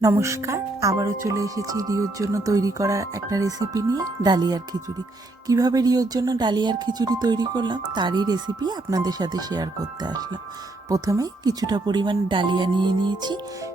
নমস্কার, আবারও চলে এসেছি রিওর জন্য তৈরি করা একটা রেসিপি নিয়ে, ডালিয়ার খিচুড়ি। কীভাবে রিওর জন্য ডালিয়ার খিচুড়ি তৈরি করলাম, তারই রেসিপি আপনাদের সাথে শেয়ার করতে আসলাম। প্রথমে কিছুটা পরিমাণ ডালিয়া নিয়ে নিয়েছি,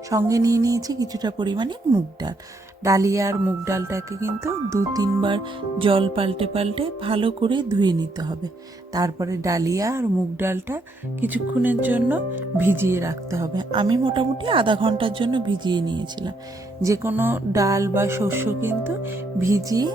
সঙ্গে নিয়ে নিয়েছি কিছুটা পরিমাণে মুগ ডাল। ডালিয়া আর মুগ ডালটাকে কিন্তু দু তিনবার জল পাল্টে পাল্টে ভালো করে ধুয়ে নিতে হবে। তারপরে ডালিয়া আর মুগ ডালটা কিছুক্ষণের জন্য ভিজিয়ে রাখতে হবে। আমি মোটামুটি আধা ঘণ্টার জন্য ভিজিয়ে নিয়েছিলাম। যে কোনো ডাল বা শস্য কিন্তু ভিজিয়ে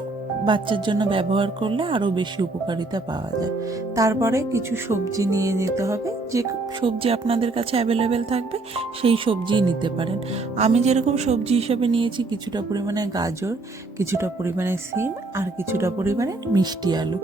বাচ্চার জন্য ব্যবহার করলে আরও বেশি উপকারিতা পাওয়া যায়। তারপরে কিছু সবজি নিয়ে নিতে হবে। যে সবজি আপনাদের কাছে অ্যাভেলেবেল থাকবে, সেই সবজিই নিতে পারেন। আমি যেরকম সবজি হিসেবে নিয়েছি, কিছুটা পরিমাণে গাজর, কিছুটা পরিমাণে সিম আর কিছুটা পরিমাণে মিষ্টি আলু।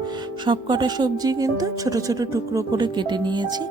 সব কটা সবজি কিন্তু ছোট ছোট টুকরো করে কেটে নিয়েছি।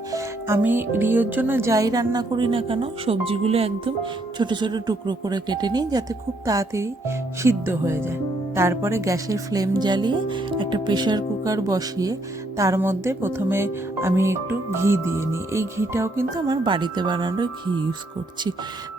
আমি রিওর জন্য যাই রান্না করি না কেন, সবজিগুলো একদম ছোট ছোট টুকরো করে কেটে নিই যাতে খুব তাড়াতাড়ি সিদ্ধ হয়ে যায়। তারপরে গ্যাসের ফ্লেম জ্বালিয়ে একটা প্রেশার কুকার বসিয়ে তার মধ্যে প্রথমে আমি একটু ঘি দিয়ে নিই। এই ঘিটাও কিন্তু আমার বাড়িতে বানানো ঘি ইউজ করছি।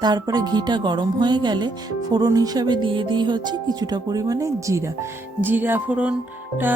তারপরে ঘিটা গরম হয়ে গেলে ফোড়ন হিসাবে দিয়ে দিই হচ্ছে কিছুটা পরিমাণে জিরা। জিরা ফোড়নটা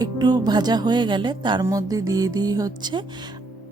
একটু ভাজা হয়ে গেলে তার মধ্যে দিয়ে দিই হচ্ছে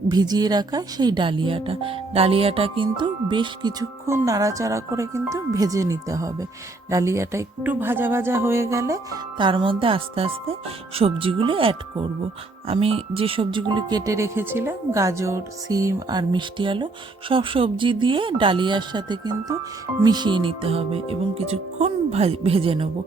ভিজিয়ে রাখা সেই ডালিয়াটা। ডালিয়াটা কিন্তু বেশ কিছুক্ষণ নাড়াচাড়া করে কিন্তু ভেজে নিতে হবে। ডালিয়াটা একটু ভাজা ভাজা হয়ে গেলে তার মধ্যে আস্তে আস্তে সবজিগুলো অ্যাড করব। আমি যে সবজিগুলি কেটে রেখেছিলাম, গাজর, সিম আর মিষ্টি আলু, সব সবজি দিয়ে ডালিয়ার সাথে কিন্তু মিশিয়ে নিতে হবে এবং কিছুক্ষণ ভাজ- নেব।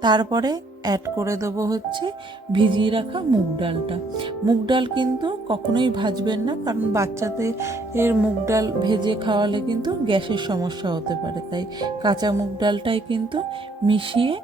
তারপরে অ্যাড করে দেবো হচ্ছে ভিজিয়ে রাখা মুগ ডালটা। মুগ ডাল কিন্তু কখনোই ভাজবেন না, কারণ বাচ্চাদের এর মুগ ডাল ভেজে খাওয়ালে কিন্তু গ্যাসের সমস্যা হতে পারে। তাই কাঁচা মুগ ডালটাই কিন্তু মিশিয়ে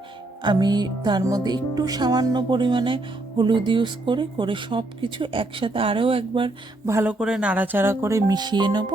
আমি তার মধ্যে একটু সামান্য পরিমাণে হলুদ ইউজ করে করে সব কিছু একসাথে আরও একবার ভালো করে নাড়াচাড়া করে মিশিয়ে নেব।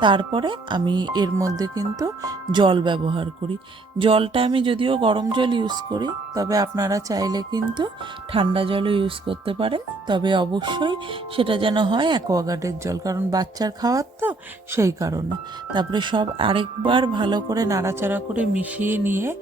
তারপরে আমি এর মধ্যে কিন্তু জল ব্যবহার করি। জলটা আমি যদিও গরম জল ইউজ করি, তবে আপনারা চাইলে কিন্তু ঠান্ডা জলও ইউজ করতে পারেন। তবে অবশ্যই সেটা যেন হয় অ্যাকোয়াগার্ডের জল, কারণ বাচ্চার খাওয়ার তো সেই কারণে। তারপরে সব আরেকবার ভালো করে নাড়াচাড়া করে মিশিয়ে নিয়ে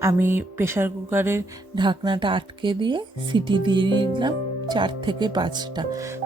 আমি প্রেশার কুকারের ঢাকনাটা আটকে দিয়ে সিটি দিয়ে নিলাম চার থেকে পাঁচটা।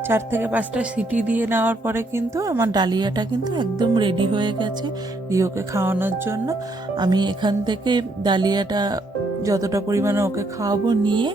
চার থেকে পাঁচটা সিটি দিয়ে নেওয়ার পরে কিন্তু আমার ডালিয়াটা কিন্তু একদম রেডি হয়ে গেছে রিওকে খাওয়ানোর জন্য। আমি এখান থেকে ডালিয়াটা যতটা পরিমাণে ওকে খাওয়াবো নিয়ে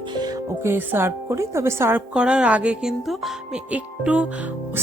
ওকে সার্ভ করি। তবে সার্ভ করার আগে কিন্তু আমি একটু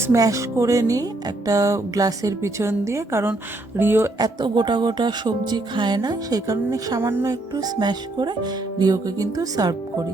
স্ম্যাশ করে নিই একটা গ্লাসের পিছন দিয়ে। কারণ রিও এত গোটা গোটা সবজি খায় না, সেই কারণে সামান্য একটু স্ম্যাশ করে রিওকে কিন্তু সার্ভ করি।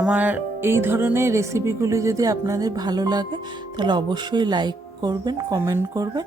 আমার এই ধরনের রেসিপিগুলি যদি আপনাদের ভালো লাগে, তাহলে অবশ্যই লাইক করবেন, কমেন্ট করবেন।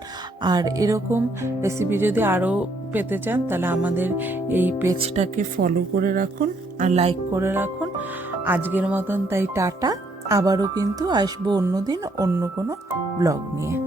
আর এরকম রেসিপি যদি আরও পেতে চান, তাহলে আমাদের এই পেজটাকে ফলো করে রাখুন আর লাইক করে রাখুন। আজকের মতন তাই টাটা। আবারও কিন্তু আসব অন্য দিন অন্য কোনো ব্লগ নিয়ে।